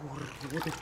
Как это?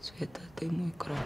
Света, ты мой краш.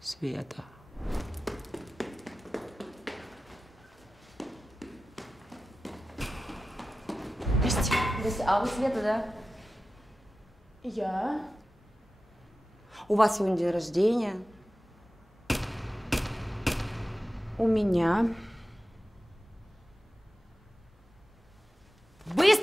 Света. Здрасте. А вы Света, да? Я? У вас сегодня день рождения. У меня.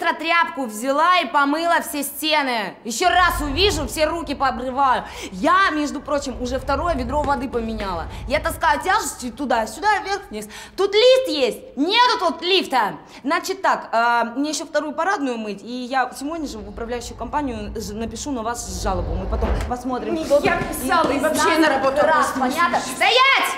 Быстро тряпку взяла и помыла все стены. Еще раз увижу, все руки пообрываю. Я, между прочим, уже второе ведро воды поменяла. Я таскаю тяжести туда, сюда, вверх, вниз. Тут лифт есть. Нету тут лифта. Значит так, э, мне еще вторую парадную мыть, и я сегодня же в управляющую компанию напишу на вас жалобу. Мы потом посмотрим. Не, кто я писала, и из вообще на работу раз, понятно? Стоять!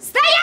Стоять!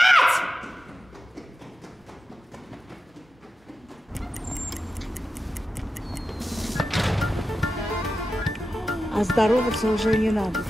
А здороваться уже не надо.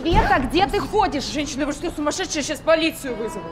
Света, где ты ходишь? Женщина, вы что, сумасшедшая? Сейчас полицию вызову.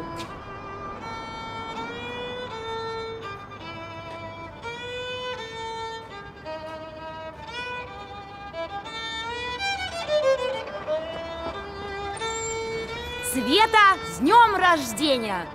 Света, с днем рождения!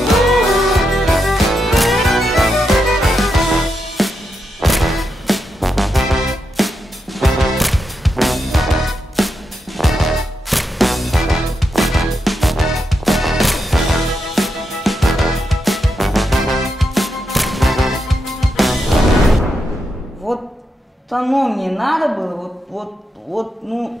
Оно мне надо было, вот, вот, вот, ну,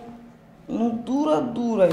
ну, дура дурой.